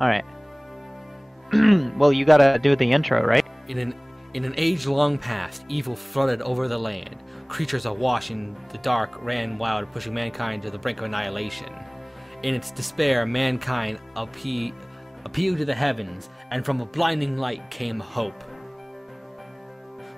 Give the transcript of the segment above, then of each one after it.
Alright. well, you gotta do the intro, right? In an in an age long past, evil flooded over the land. Creatures awash in the dark ran wild, pushing mankind to the brink of annihilation. In its despair, mankind appe- appealed to the heavens, and from a blinding light came hope.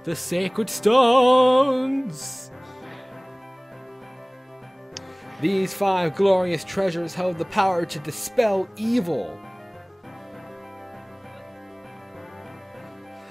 The sacred stones! These five glorious treasures held the power to dispel evil.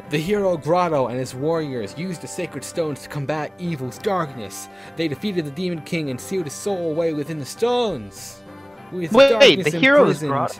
The hero Grado and his warriors used the sacred stones to combat evil's darkness. They defeated the demon king and sealed his soul away within the stones. With Wait, darkness the hero is Grado?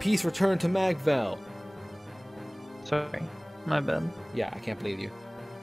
peace returned to Magvel. Sorry. My bad. Yeah, I can't believe you.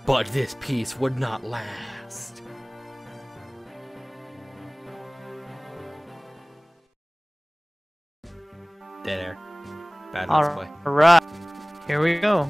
But this peace would not last. Dead air. Bad play. Alright. Here we go.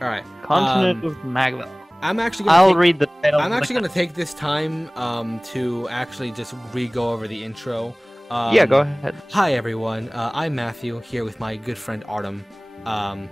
Alright. Continent um, of Magvel. I'm actually I'll take- read the title. I'm actually gonna take this time um, to actually just re-go over the intro. Um, Yeah, go ahead. Hi everyone, uh, I'm Matthew here with my good friend Artem, um,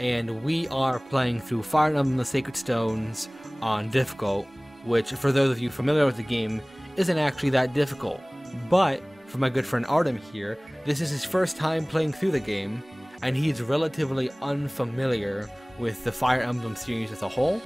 and we are playing through Fire Emblem: The Sacred Stones on difficult, which for those of you familiar with the game isn't actually that difficult. But for my good friend Artem here, this is his first time playing through the game, and he's relatively unfamiliar with the Fire Emblem series as a whole.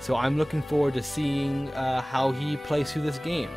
So I'm looking forward to seeing uh, how he plays through this game.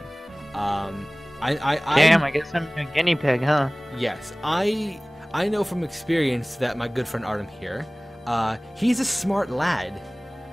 Um, I, I, I Damn, I guess I'm a guinea pig, huh? Yes, I I know from experience that my good friend Artem here, uh, he's a smart lad.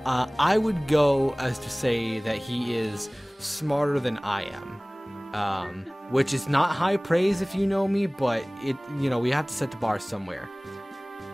Uh, I would go as to say that he is smarter than I am, um, which is not high praise if you know me, but it you know we have to set the bar somewhere.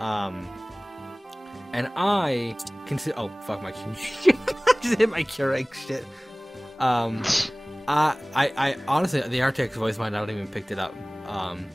Um, and I consider oh fuck my just hit my Keurig shit. Um. I, I, I honestly, the Arctic's voice might not even picked it up. Um,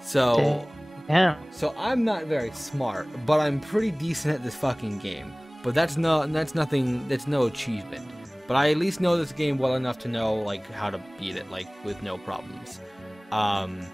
so, Yeah. so I'm not very smart, but I'm pretty decent at this fucking game. But that's no, that's nothing. That's no achievement. But I at least know this game well enough to know like how to beat it, like with no problems. Um,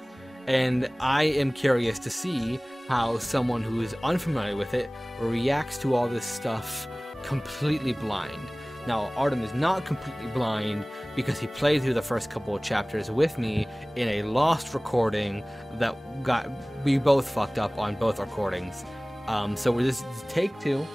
and I am curious to see how someone who is unfamiliar with it reacts to all this stuff completely blind. Now, Artem is not completely blind because he played through the first couple of chapters with me in a lost recording that got we both fucked up on both recordings. Um, so we're this is take two.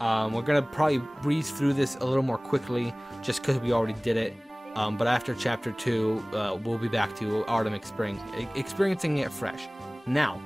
Um, we're gonna probably breeze through this a little more quickly just because we already did it. Um, but after chapter two, uh, we'll be back to Artem experiencing it fresh. Now,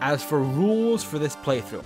as for rules for this playthrough,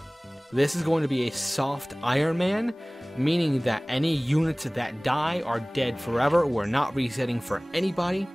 this is going to be a soft Iron Man, meaning that any units that die are dead forever. We're not resetting for anybody.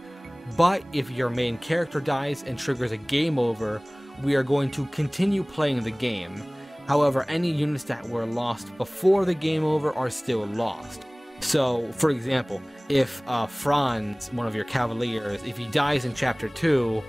But if your main character dies and triggers a game over, we are going to continue playing the game. However, any units that were lost before the game over are still lost. So, for example, if uh, Franz, one of your cavaliers, if he dies in chapter 2,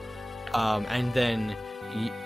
um, and then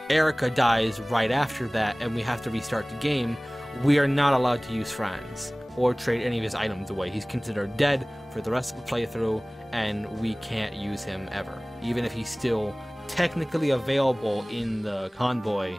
Eirika dies right after that, and we have to restart the game, we are not allowed to use Franz or trade any of his items away. He's considered dead for the rest of the playthrough, and we can't use him ever. Even if he's still technically available in the convoy,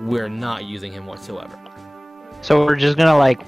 we're not using him whatsoever. So we're just gonna like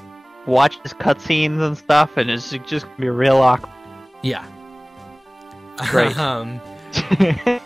watch his cutscenes and stuff, and it's just gonna be real awkward. Yeah. Great. um,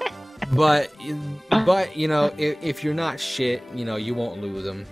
but but you know if, if you're not shit you know you won't lose them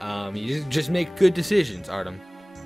um you just, just make good decisions artem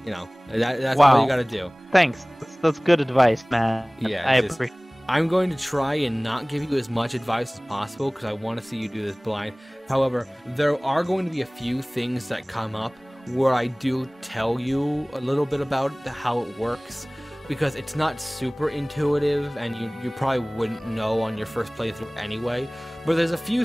you know that, that's all you gotta do Thanks. That's, that's good advice, man. Yeah, I just- appreciate. i'm going to try and not give you as much advice as possible because i want to see you do this blind however there are going to be a few things that come up where i do tell you a little bit about the, how it works because it's not super intuitive and you, you probably wouldn't know on your first playthrough anyway but there's a few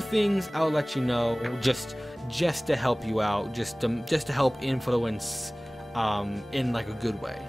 things i'll let you know just just to help you out just to, just to help influence um, in like a good way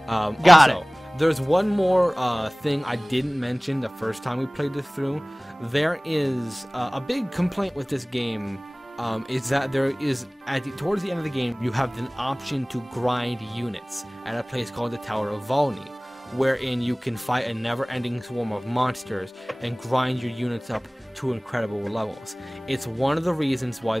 um, Got also, there's one more uh, thing I didn't mention the first time we played this through. There is uh, a big complaint with this game. Um, is that there is at the, towards the end of the game you have an option to grind units at a place called the Tower of Valni, wherein you can fight a never-ending swarm of monsters and grind your units up to incredible levels. It's one of the reasons why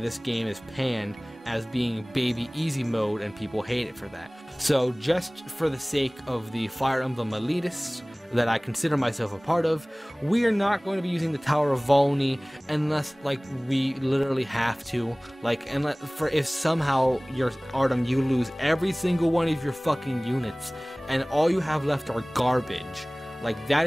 this game is panned as being baby easy mode and people hate it for that. So just for the sake of the Fire Emblem elitists that I consider myself a part of, we are not going to be using the Tower of Valni unless like we literally have to. Like unless for if somehow your Artem you lose every single one of your fucking units and all you have left are garbage. Like that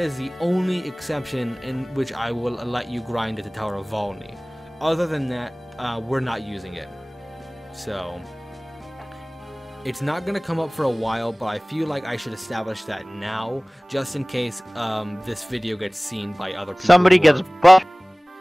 is the only exception in which I will let you grind at the Tower of Valni. Other than that, uh, we're not using it. So it's not gonna come up for a while, but I feel like I should establish that now, just in case um, this video gets seen by other people. Somebody gets buffed.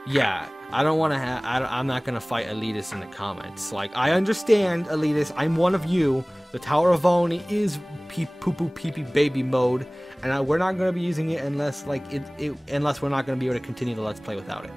yeah, I don't want to have. I'm not gonna fight elitists in the comments. Like, I understand, elitists. I'm one of you. The Tower of Valni is pee poo poo pee pee baby mode, and I, we're not gonna be using it unless like it, it. Unless we're not gonna be able to continue the let's play without it.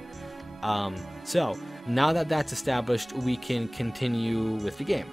Um, so now that that's established, we can continue with the game.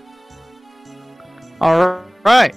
All right.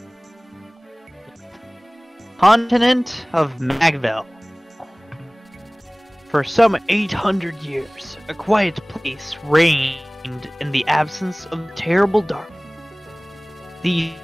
Continent of Magvel. For some 800 years, a quiet place reigned in the absence of terrible dark. These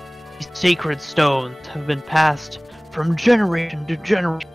sacred stones have been passed from generation to generation.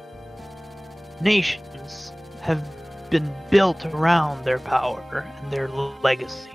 Nations have been built around their power and their legacy.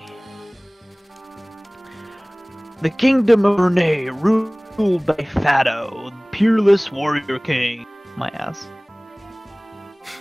The kingdom of Renais, ruled by Fado, the peerless warrior king. My ass.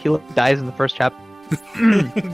He dies in the first chapter.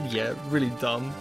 yeah, really dumb.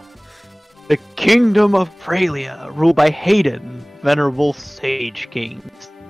The kingdom of Frelia, ruled by Hayden, venerable Sage King.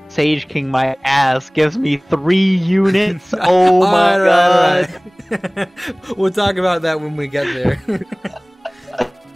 Sage King, my ass, gives me three units. Oh my Alright, god. alright. we'll talk about that when we get there.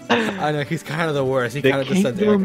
I know he's kind of the worst. He kind The of just said they're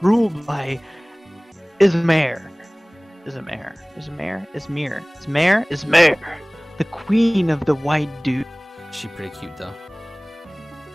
kingdom gonna of die. Jehanna, ruled by Ismaire. Ismaire. Ismaire? Ismere. Ismaire? Ismaire. The queen of the white dude. She's pretty cute though.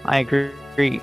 I agree.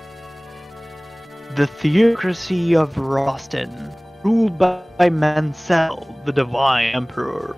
The theocracy of Rausten, ruled by Mansel, the divine emperor.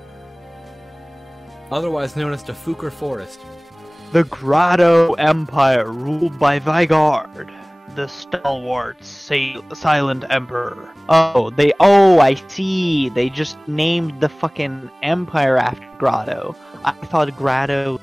Otherwise known as the Fuker Forest. The Grado Empire, ruled by Vigarde, the stalwart sa- silent emperor. Oh, they. Oh, I see. They just named the fucking empire after Grado. I thought Grado.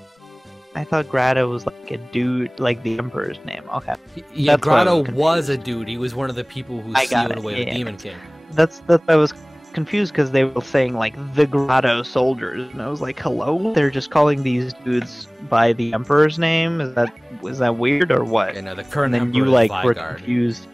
I thought Grado was like a dude, like the emperor's name. Okay. Yeah, That's Grado was a dude. He was one of the people who I sealed away yeah, the. Demon King. That's that's I was confused because they were saying like the Grado soldiers, and I was like, hello. They're just calling these dudes by the emperor's name. Is that is that weird or what? You know, the current and then emperor you like were confused.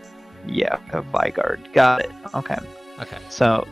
Yeah, a Vigarde. Got it. Okay. Okay. So,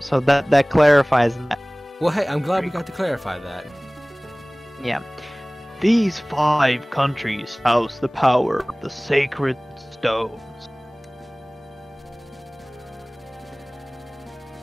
so that that clarifies that. Well, hey, I'm glad we got to clarify that. Yeah. These five countries house the power of the sacred stones.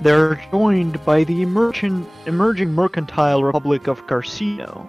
They're joined by the emerging, emerging mercantile republic of Carcino.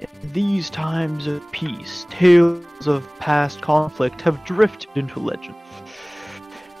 In these times of peace, tales of past conflict have drifted into legend,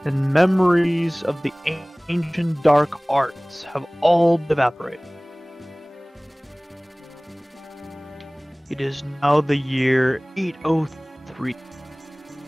and memories of the ancient dark arts have all evaporated. It is now the year 803.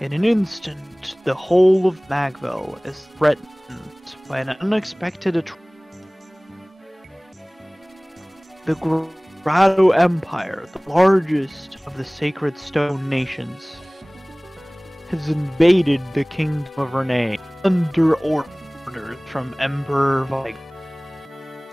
In an instant, the whole of Magvel is threatened by an unexpected atrocity. The Grado Empire, the largest of the Sacred Stone nations, has invaded the Kingdom of Renais under orders from Emperor Vigo.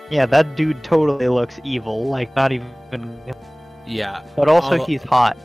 Yeah, that dude totally looks evil, like not even. Yeah. But also, he's hot.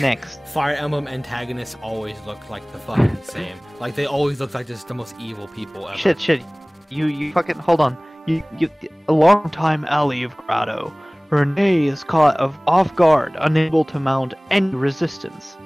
Next. Fire Emblem antagonists always look like the fucking same. Like they always look like just the most evil people ever. Shit, shit. You, you fucking hold on. You, you, a long time ally of Grado. Renais is caught of off guard, unable to mount any resistance.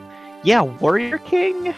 Yeah, Warrior King.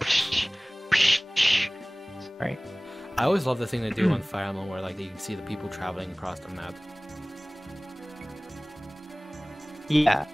Psh, psh, psh. Sorry. I always love the thing they do hmm. on Fire Emblem where like you can see the people traveling across the map. Yeah.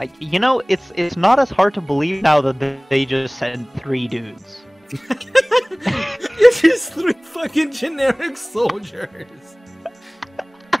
I, you know, it's it's not as hard to believe now that they, they just sent three dudes. it's just three fucking generic soldiers.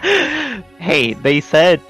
hey, they said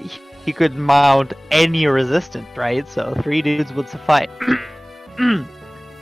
he could mount any resistance, right? So three dudes would suffice.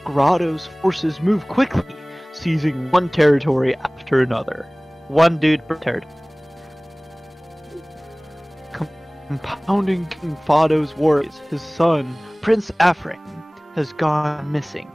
Grado's forces move quickly, seizing one territory after another. One dude per territory. Compounding King Fado's worries, his son, Prince Ephraim, has gone missing.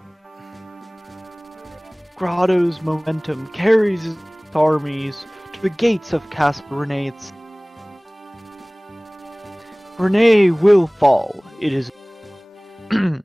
Grado's momentum carries his armies to the gates of Casper Renate's. Renee will fall. It is. I'm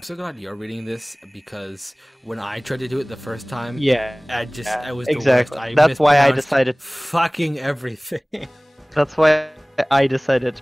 so glad you're reading this because when I tried to do it the first time, yeah, I just yeah, I was exactly. The worst. I That's why I decided. fucking everything. That's why I decided.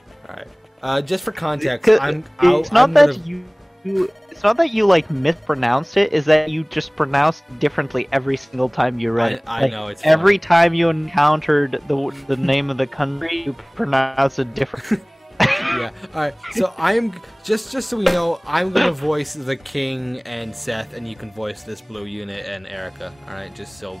All right. Uh, just for context, I'm. It's not I'm that gonna- you, you. It's not that you like mispronounced it. Is that you just pronounced differently every single time you read I, it. I Like, know it's Every time you encountered the the name of the country, you pronounced it different. yeah. All right. So I'm just just so we know, I'm gonna voice the king and Seth, and you can voice this blue unit and Eirika. All right. Just so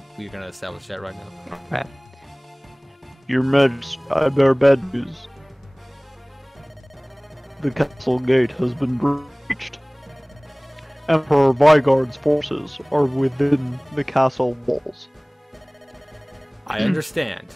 we're gonna establish that right now. Your Majesty, I bear bad news. The castle gate has been breached. Emperor Vigarde's forces are within the castle walls. I hmm. understand.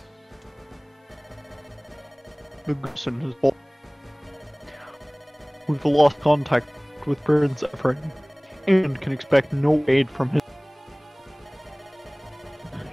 The garrison has fallen. We've lost contact with Prince Ephraim, and can expect no aid from him.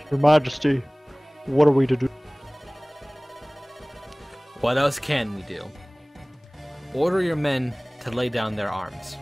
Your Majesty, what are we to do? What else can we do? Order your men to lay down their arms.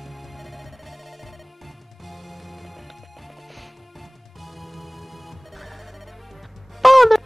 Father!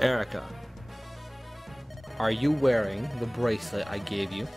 Eirika, are you wearing the bracelet I gave you?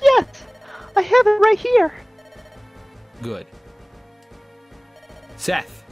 Yes! I have it right here! Good. Seth.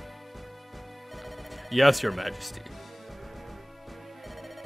Yes, Your Majesty.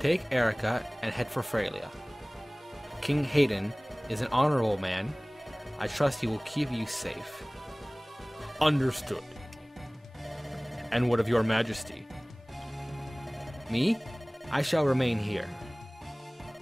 Take Eirika and head for Frelia. King Hayden is an honorable man. I trust he will keep you safe. Understood. And what of Your Majesty? Me? I shall remain here.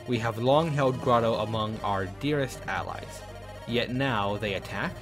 We have long held Grado among our dearest allies, yet now they attack?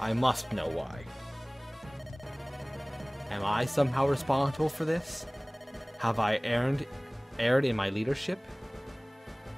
I must know why. Am I somehow responsible for this? Have I earned erred in my leadership?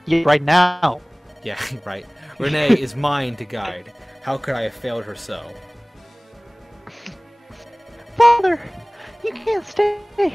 Yeah, right now. Yeah, right. Renais is mine to guide. How could I have failed her so? Father, you can't stay. You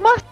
must.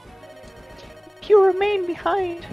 If you remain behind,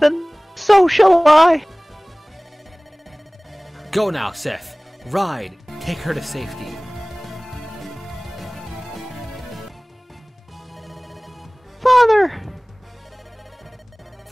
then so shall I. Go now, Seth. Ride. Take her to safety.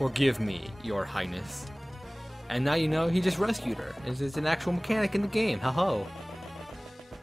Forgive me, Your Highness. And now you know he just rescued her. It's, it's an actual mechanic in the game. Ha ho.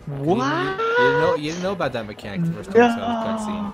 You What? You, didn't know, you didn't know about that mechanic the first time you saw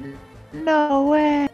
the cutscene. No way.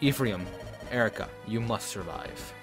Ephraim, Eirika, you must survive.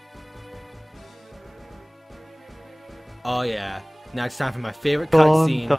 Oh yeah. Now it's time for my favorite cutscene.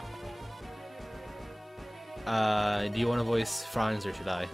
Uh, do you want to voice Franz or should I?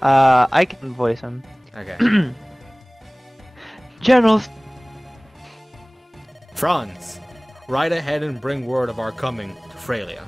Uh, I can voice him. Okay. General, Franz, ride ahead and bring word of our coming to Frelia.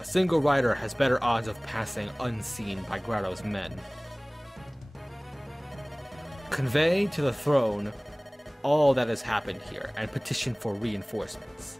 A single rider has better odds of passing unseen by Grado's men. Convey to the throne all that has happened here and petition for reinforcements.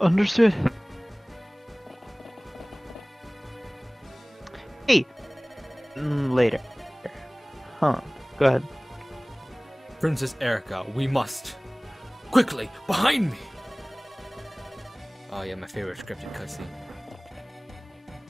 understood. Hey, Mm, later. Huh? Go ahead. Princess Eirika, we must. Quickly, behind me! Oh yeah, my favorite scripted cutscene.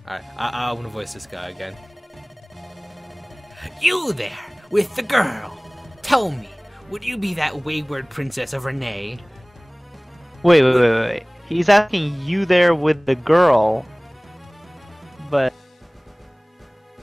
Alright, I, I want to voice this guy again. You there, with the girl! Tell me, would you be that wayward princess of Renais? Wait, wait, wait, wait. He's asking you there with the girl, but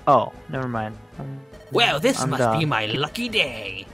oh, never mind. Um, Well, this I'm must be my lucky day.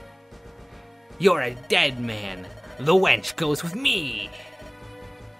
You're a dead man. The wench goes with me.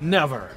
Never.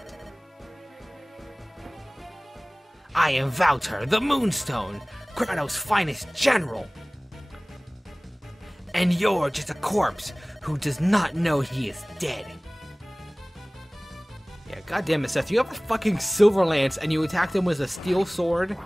I am Valter, the Moonstone, Grado's finest general. And you're just a corpse who does not know he is dead. Yeah, goddamn it, Seth. You have a fucking silver lance and you attack them with a steel sword?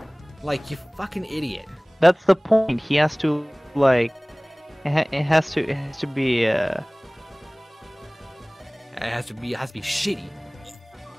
Like, you fucking idiot. That's the point. He has to like. It, ha- it has to. It has to be. Uh, It has to be, it has to be shitty.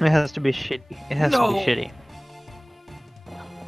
it has to be shitty. It has to be shitty.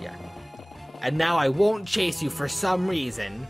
Yeah. And now I won't chase you for some reason.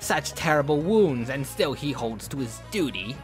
Such terrible wounds, and still he holds to his duty.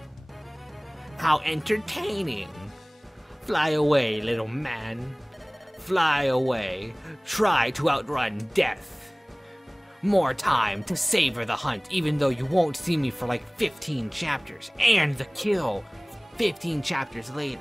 How entertaining! Fly away, little man. Fly away. Try to outrun death. More time to savor the hunt, even though you won't see me for like 15 chapters. And the kill 15 chapters later.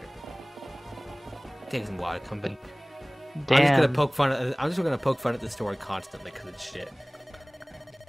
Takes some water company. I'm just gonna poke fun. At, I'm just gonna poke fun at the story constantly because it's shit.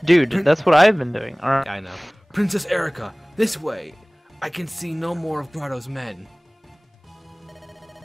dude, that's what I've been doing. All right. I know. Princess Eirika, this way. I can see no more of Grado's men.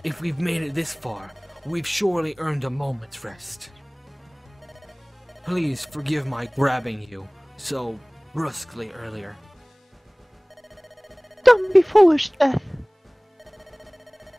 If we've made it this far, we've surely earned a moment's rest. Please forgive my grabbing you so brusquely earlier. Don't be foolish, Death.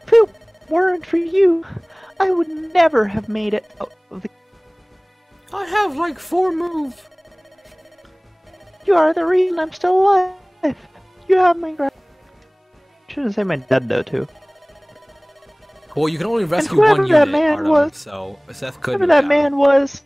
If it weren't for you, I would never have made it out of the. I have like four moves. You are the reason I'm still alive. You have my gra- Shouldn't say my dead though too. Well, you can only rescue whoever one that man Artem, was- so Seth could. Whoever that man was,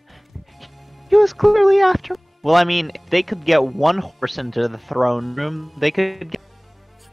he was clearly after. Well, I mean, if they could get one horse into the throne room, they could get.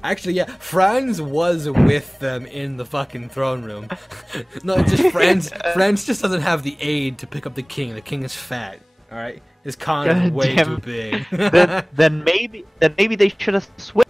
Actually, yeah, Franz was with them in the fucking throne room. no, just Franz. Uh, Franz just doesn't have the aid to pick up the king. The king is fat. All right, his con is way damn. too big. then, then maybe, then maybe they should have switched.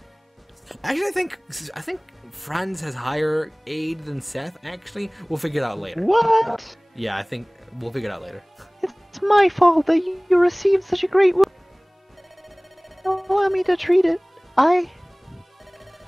actually, I think I think Franz has higher aid than Seth. Actually, we'll figure it out later. What? Yeah, I think we'll figure it out later. It's my fault that you, you received such a great wound. Don't allow me to treat it. I.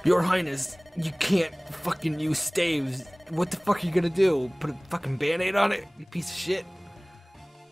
Your Highness, you can't fucking use staves. What the fuck are you gonna do? Put a fucking band-aid on it? You piece of shit.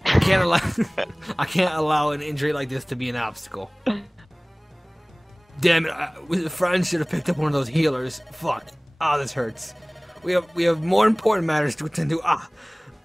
I can't allow I can't allow an injury like this to be an obstacle. Damn it, I, Franz should have picked up one of those healers. Fuck. Ah, this hurts. We have we have more important matters to attend to. Ah,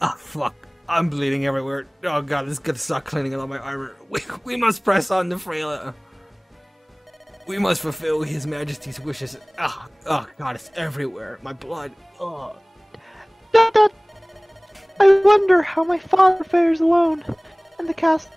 ah, fuck. I'm bleeding everywhere. Oh god, this is gonna suck cleaning out my armor. We, we must press on to Frelia. We must fulfill His Majesty's wishes. Ah, oh god, it's everywhere. My blood. Oh. Dad, Dad, I wonder how my father fares alone in the castle.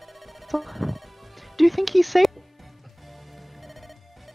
Do you think he's safe?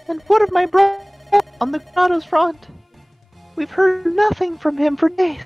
And what of my brother on the Grado's front? We've heard nothing from him for days.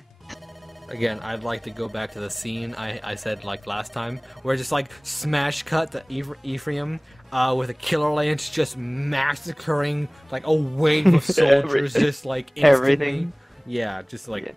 Again, I'd like to go back to the scene I, I said like last time, where just like smash cut to Eph- Ephraim uh, with a killer lance just massacring like a wave of soldiers, just like instantly. Everything. Yeah, just like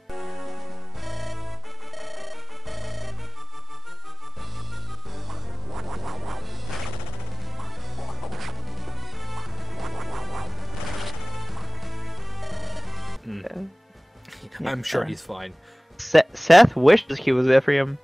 I'm sure uh, he's fine. Se- Seth wishes he was Ephraim.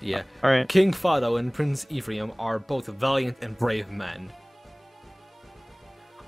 Yeah. Alright. King Fado and Prince Ephraim are both valiant and brave men.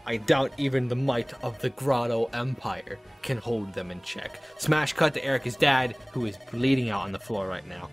I doubt even the might of the Grado Empire can hold them in check. Smash cut to Eirika's dad, who is bleeding out on the floor right now.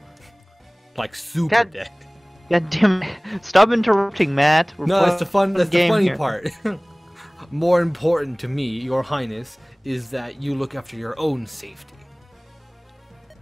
Like super Dad- dead. God damn it. Stop interrupting, Matt. We're No, playing that's the fun. That's the game funny here. part. More important to me, Your Highness, is that you look after your own safety.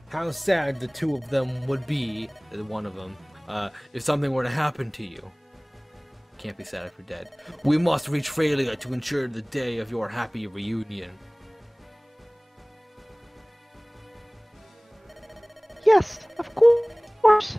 How sad the two of them would be, one of them, uh, if something were to happen to you. Can't be sad if you're dead. We must reach Freya to ensure the day of your happy reunion. Yes, of course.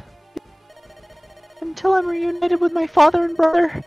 Until I'm reunited with my father and brother,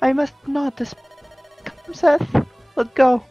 I must not dis- Come, Seth. Let's go.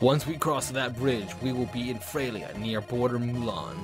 Once we cross that bridge, we will be in Freya near border Mulan.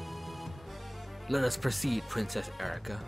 Let us proceed, Princess Eirika.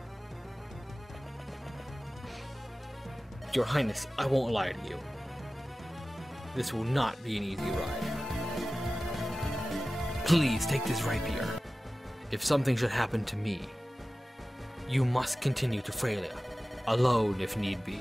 Your Highness, I won't lie to you. This will not be an easy ride. Please take this rapier. If something should happen to me, you must continue to Freya, alone if need be.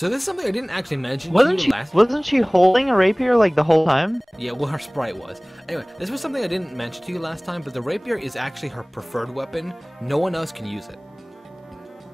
So this is something I didn't actually mention Wasn't you she last. wasn't she holding a rapier like the whole time? Yeah, well, her sprite was. Anyway, this was something I didn't mention to you last time, but the rapier is actually her preferred weapon. No one else can use it.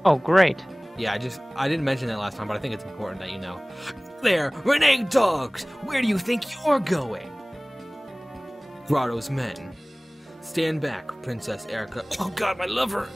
Oh, great. Yeah, I just I didn't mention that last time, but I think it's important that you know. There, renegade dogs! Where do you think you're going? Grado's men. Stand back, Princess Eirika. Oh god, my lover!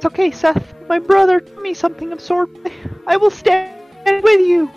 It's okay, Seth. My brother told me something of swordplay. I will stand with you.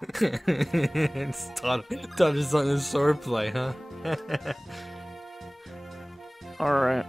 it's taught, taught us on the swordplay, huh? All right.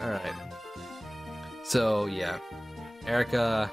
Alright. So yeah. Eirika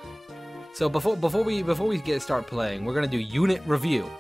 So before before we before we get start playing, we're gonna do unit review.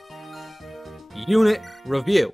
Unit review.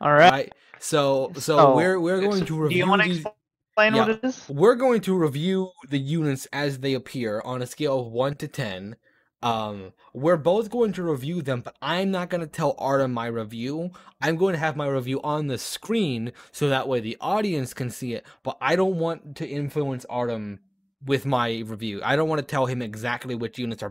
All right. Right. So so So, we're we're going to Do review you want to these explain yeah. what it is? we're going to review the units as they appear on a scale of 1 to 10. Um, we're both going to review them, but I'm not going to tell Artem my review. I'm going to have my review on the screen so that way the audience can see it, but I don't want to influence Artem with my review. I don't want to tell him exactly which units are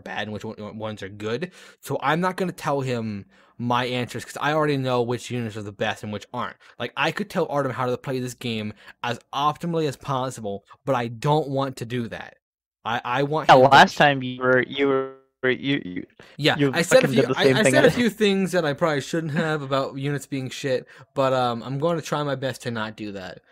bad and which one- ones are good. So I'm not going to tell him my answers because I already know which units are the best and which aren't. Like I could tell Artem how to play this game as optimally as possible, but I don't want to do that. I I want Yeah, him to- last time you were you were you, you yeah, you I said a few. I, I said a few things that I probably shouldn't have about units being shit, but um, I'm going to try my best to not do that.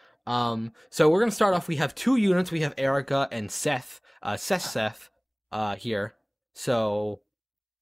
Um, so we're gonna start off. We have two units. We have Eirika and Seth. Uh, Seth, Seth, uh, here. So,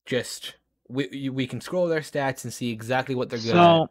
just we we can scroll their stats and see exactly what they're good so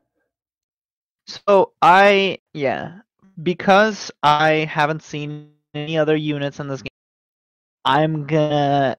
so I yeah because I haven't seen any other units in this game. I'm gonna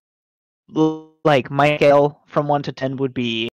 like my scale from one to ten would be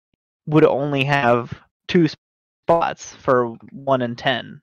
would only have two spots for one and ten.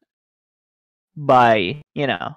By you know,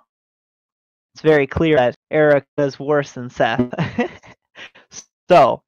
it's very clear that Eirika is worse than Seth. so,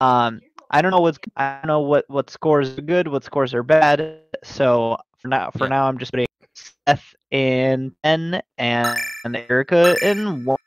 um, I don't know what's I don't know what what scores are good, what scores are bad. So for now, for Yeah. now, I'm just putting Seth in ten and Eirika in one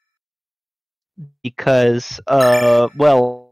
because uh well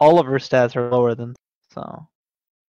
all of her stats are lower than so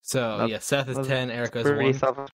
So That's- yeah, Seth is ten, Eirika is one. self-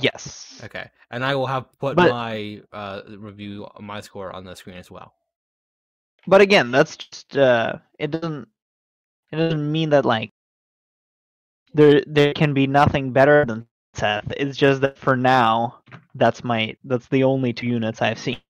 yes Okay, and I will have put But- my uh review, my score on the screen as well. but again that's just uh it doesn't it doesn't mean that like there there can be nothing better than Seth. It's just that for now that's my that's the only two units I've seen.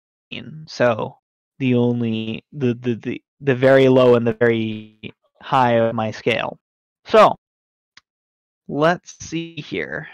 So the only the the the, the very low and the very high of my scale. So let's see here.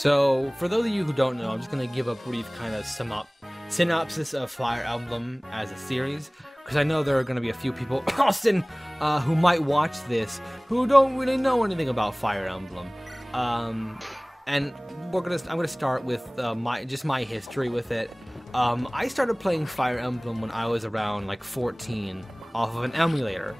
So, for those of you who don't know, I'm just gonna give a brief kind of sum up synopsis of Fire Emblem as a series, because I know there are gonna be a few people, Austin, uh, who might watch this who don't really know anything about Fire Emblem. Um, and we're gonna, I'm gonna start with uh, my just my history with it. Um, I started playing Fire Emblem when I was around like 14 off of an emulator.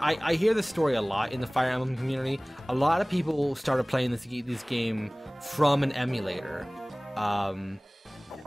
I, I hear this story a lot in the Fire Emblem community. A lot of people started playing this this game from an emulator, um,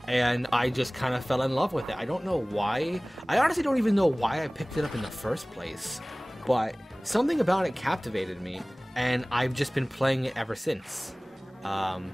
and I just kind of fell in love with it. I don't know why. I honestly don't even know why I picked it up in the first place, but something about it captivated me, and I've just been playing it ever since. Um,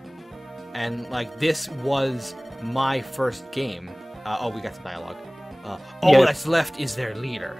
and like this was my first game. Uh, oh, we got some dialogue. Uh, all Yeah. that's left is their leader.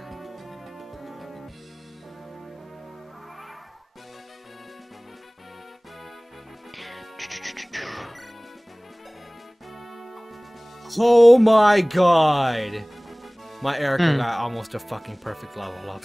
Oh my god! My Eirika Hmm. got almost a fucking perfect level up.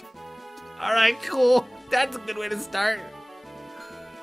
Alright, cool. That's a good way to start.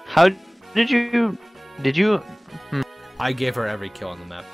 How did you did you I gave her every kill on the map.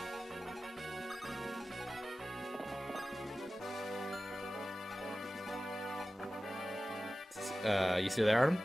Uh, you see there, Artem?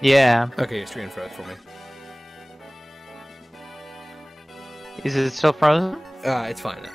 Yeah. Okay, your screen froze for me. Is it still frozen? Uh, it's fine now.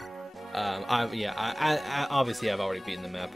Um, I yeah, I, I, I obviously I've already beaten the map.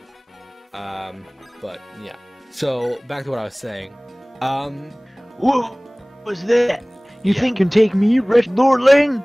Um, but yeah. So back to what I was saying. Um, Whoa! Was that? You Yeah. think you can take me, Red Lordling?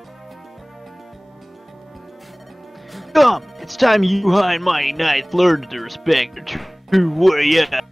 Come, it's time you high and mighty knights learned to respect the true warrior.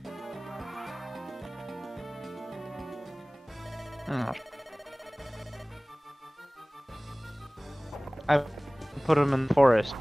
Put him in the forest.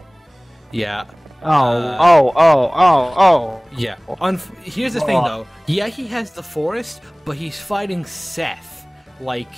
yeah, Oh, Uh, oh, oh, oh, oh. yeah. Unf- here's the thing though. Yeah, he has the forest, but he's fighting Seth. Like,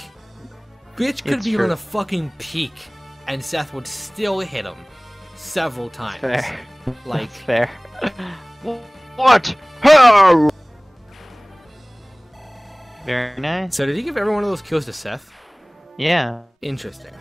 bitch could It's be true. on a fucking peak, and Seth would still hit him several times. Fair. Like, That's fair. what? How? Very nice. so did he give every one of those kills to Seth? Yeah. Interesting.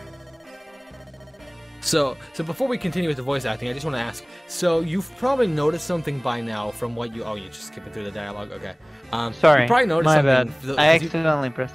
So, so before we continue with the voice acting, I just want to ask. So, you've probably noticed something by now from what you. Oh, you're just skipping through the dialogue. Okay. Um, Sorry. You probably noticed My something. bad. I 'cause you, accidentally pressed.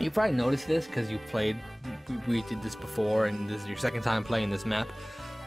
you probably noticed this because you played. We, we did this before, and this is your second time playing this map.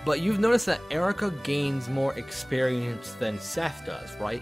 But you've noticed that Eirika gains more experience than Seth does, right?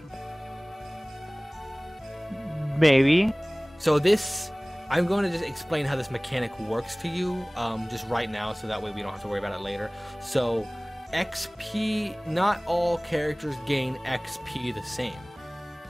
Maybe. So this, I'm going to just explain how this mechanic works to you, um, just right now, so that way we don't have to worry about it later. So, XP, not all characters gain XP the same.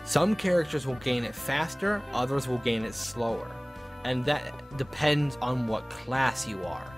Some characters will gain it faster, others will gain it slower, and that depends on what class you are.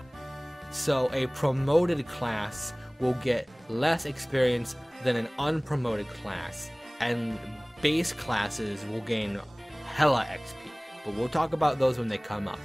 So, a promoted class will get less experience than an unpromoted class, and base classes will gain hella XP. But we'll talk about those when they come up.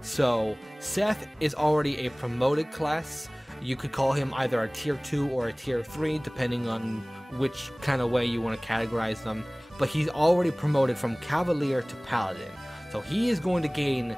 So, Seth is already a promoted class. You could call him either a tier 2 or a tier 3, depending on which kind of way you want to categorize them. But he's already promoted from Cavalier to Paladin. So he is going to gain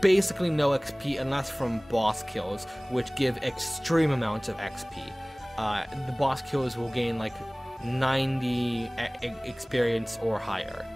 basically no XP unless from boss kills, which give extreme amounts of XP. Uh, the boss kills will gain like 90 e- e- experience or higher,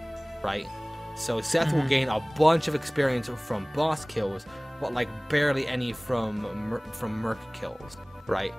right? So Seth will Mhm. gain a bunch of experience from boss kills, but like barely any from from merc kills, right?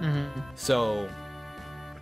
Mm-hmm. So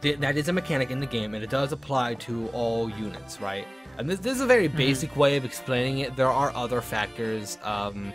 th- that is a mechanic in the game, and it does apply to all units, right? And this, this is a very Mhm. basic way of explaining it. There are other factors, um,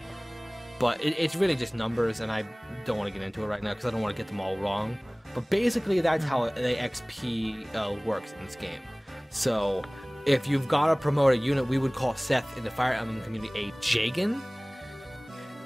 but it, it's really just numbers, and I don't want to get into it right now because I don't want to get them all wrong. But basically, that's how the XP uh, works in this game. So if you've got to promote a unit, we would call Seth in the Fire Emblem community a Jagen.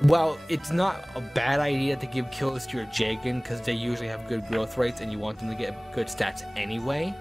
Well, it's not a bad idea to give kills to your Jagen because they usually have good growth rates and you want them to get good stats anyway.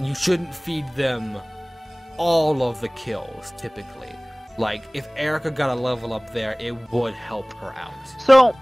You shouldn't feed them all of the kills typically. Like if Eirika got a level up there, it would help her out. So,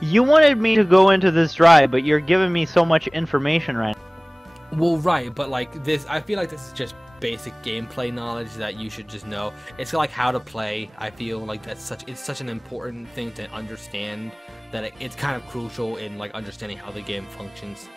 you wanted me to go into this drive, but you're giving me so much information right now. Well, right, but like this, I feel like this is just basic gameplay knowledge that you should just know. It's like how to play. I feel like that's such it's such an important thing to understand that it, it's kind of crucial in like understanding how the game functions.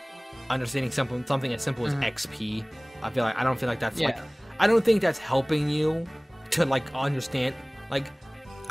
Understanding something something as simple as Mhm. XP. I feel like I don't feel like that's like Yeah. I don't think that's helping you to like understand like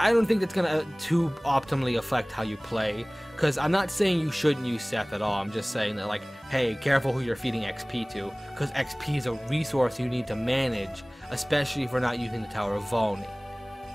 I don't think that's gonna too optimally affect how you play. Because I'm not saying you shouldn't use Seth at all. I'm just saying that like, hey, careful who you're feeding XP to, because XP is a resource you need to manage, especially if we're not using the Tower of Valni,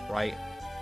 right?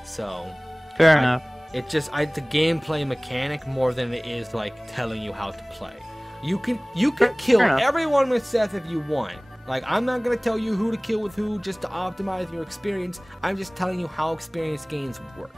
So Fair I- enough. it just I, it's a gameplay mechanic more than it is like telling you how to play. You can you can Fair- kill fair everyone with Seth if you want. Like I'm not gonna tell you who to kill with who just to optimize your experience. I'm just telling you how experience gains work.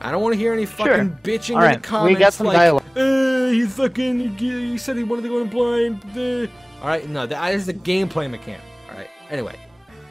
I don't want to hear any Sure. fucking bitching in Alright, the comments. we got some like, dialogue. Uh, he fucking he said he wanted to go in blind. uh." All right, no, that is the gameplay mechanic. All right. Anyway,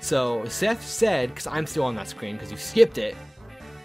so Seth said, because I'm still on that screen because you skipped it.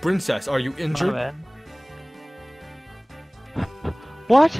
Princess, are you injured? bad. What?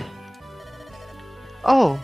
Oh,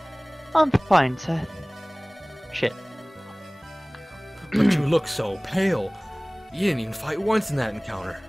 I'm fine, Seth. Shit. But you look so pale. You didn't even fight once in that encounter.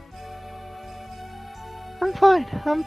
I'm fine. I'm.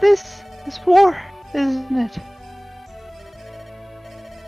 This is war, isn't it?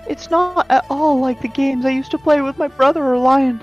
It's not at all like the games I used to play with my brother or Lyon.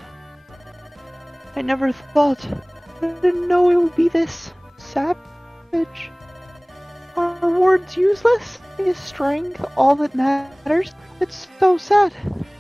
I never thought. I didn't know it would be this savage. Are words useless? Is strength all that matters? It's so sad.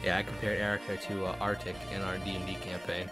Yeah, I compared Eirika to uh, Arctic in our D&D campaign.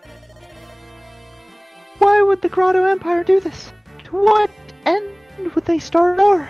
Why would the Grado Empire do this? To what end would they start a war?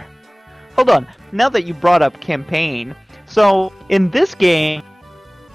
Hold on. Now that you brought up campaign, so in this game,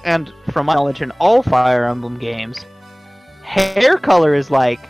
and from my knowledge in all Fire Emblem games, hair color is like,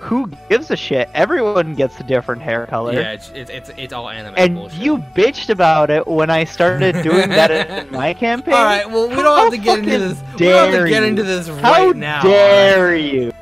who gives a shit? Everyone gets a different hair color. Yeah, it's it's it's, it's all anime and bullshit. you bitched about it when I started doing that in my campaign. All right, well, we don't How have to get into this. We don't have to get into this How right now. dare you?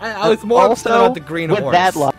I, I was more upset Also, about the green with horse. that lo-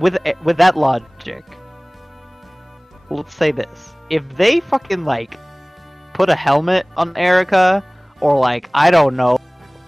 with eh, with that logic, let's say this: if they fucking like put a helmet on Eirika, or like I don't know,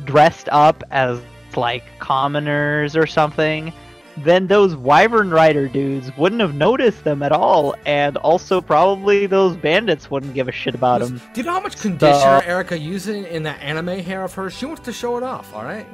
dressed up as like commoners or something, then those Wyvern Rider dudes wouldn't have noticed them at all, and also probably those bandits wouldn't give a shit about them. Do you know how much conditioner Eirika using in that anime hair of hers? She wants to show it off, all right?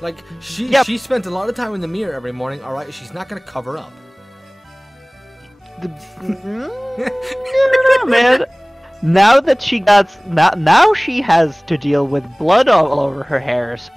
Like she Yep. she spent a lot of time in the mirror every morning, all right? She's not gonna cover up. Know, man. Now that she got now, now she has to deal with blood all over her hairs.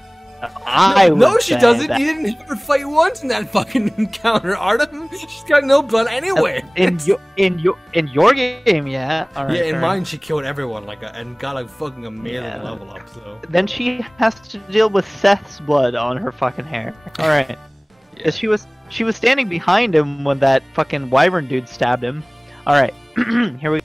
I no, she doesn't. that You didn't her fight once in that fucking encounter, Artem. She's got no blood anywhere. Uh, in your in your in your game, yeah. All right, yeah, in mine she killed everyone like a, and got a fucking amazing Yeah. level up. So Then she has to deal with Seth's blood on her fucking hair. All right. yeah. she was she was standing behind him when that fucking wyvern dude stabbed him. All right, here we.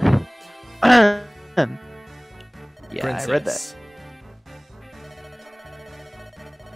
yeah, I read that.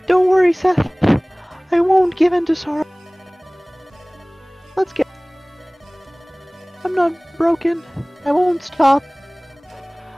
Don't worry, Seth. I won't give in to sorrow. Let's get. I'm not broken. I won't stop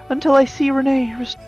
until I see Renais. Rest-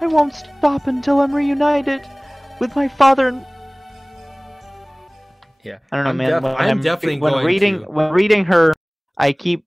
I won't stop until I'm reunited with my father. And... Yeah, I don't know, I'm man. when I'm I'm definitely when going reading to- when reading her, I keep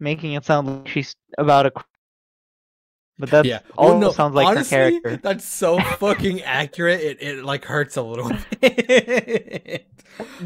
making it sound like she's about a. But that's yeah. all Well, no, sounds like honestly, her character. That's so fucking accurate. It it like hurts a little bit.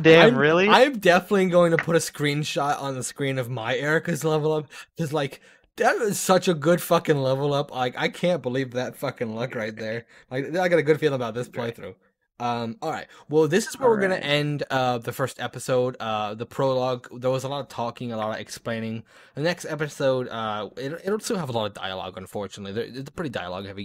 Damn, I'm, really? I'm definitely going to put a screenshot on the screen of my Eirika's level up because like that is such a good fucking level up. Like I can't believe that fucking luck right there. Like I got a good feeling about this playthrough. Um, all right. Well, this is where we're gonna end uh the first episode. Uh, the prologue. There was a lot of talking, a lot of explaining. The next episode, uh, it, it'll still have a lot of dialogue. Unfortunately, There- it's a pretty dialogue heavy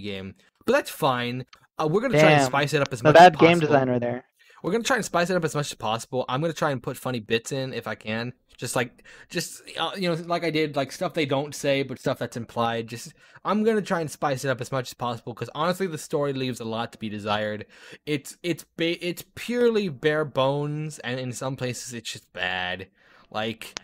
game, but that's fine. Uh, we're gonna try and spice it up as No, much. as that game possible. designer there. We're gonna try and spice it up as much as possible. I'm gonna try and put funny bits in if I can. Just like, just uh, you know, like I did, like stuff they don't say, but stuff that's implied. Just, I'm gonna try and spice it up as much as possible because honestly, the story leaves a lot to be desired. It's it's it's purely bare bones, and in some places, it's just bad. Like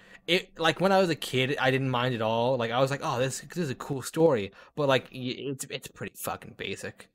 it, like when I was a kid, I didn't mind at all. Like I was like, oh, this, this is a cool story, but like it's it's pretty fucking basic.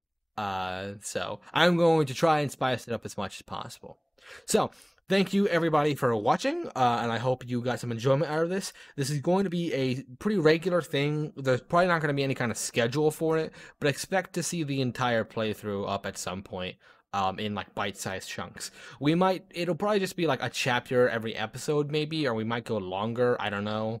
Uh, so I'm going to try and spice it up as much as possible. So thank you everybody for watching, uh, and I hope you got some enjoyment out of this. This is going to be a pretty regular thing. There's probably not going to be any kind of schedule for it, but expect to see the entire playthrough up at some point. Um, in like bite-sized chunks. We might, it'll probably just be like a chapter every episode, maybe, or we might go longer. I don't know.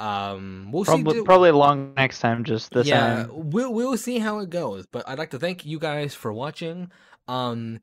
Um, we'll see. Probably, do- probably long next time. Just this yeah, time. we'll we'll see how it goes. But I'd like to thank you guys for watching. Um,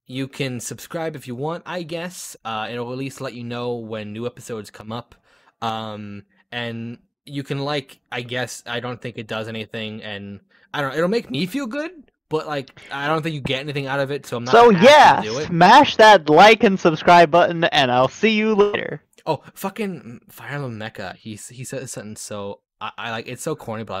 you can subscribe if you want, I guess. Uh, it'll at least let you know when new episodes come up. Um, and you can like, I guess. I don't think it does anything, and I don't. know, It'll make me feel good, but like, I don't think you get anything out of it. So I'm not. So gonna ask you yeah, to do it. smash that like and subscribe button, and I'll see you later. Oh, fucking Fire Emblem Mekkah. He he says something so I, I like it's so corny, but I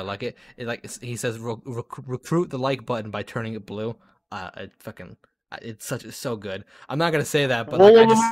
like it. It like he says "Re- rec- recruit the like button by turning it blue. Uh, it fucking it's such it's so good. I'm not gonna say that, but like, I just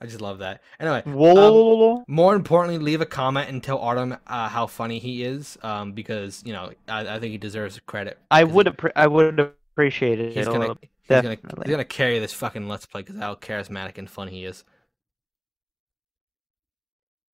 I just love that. Anyway, um, more importantly, leave a comment and tell Artem uh, how funny he is. Um, because you know I, I think he deserves credit. I 'cause would appre- I would appreciate it. He's gonna little- he's gonna he's gonna carry this fucking let's play because how charismatic and fun he is.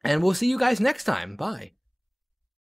And we'll see you guys next time. Bye.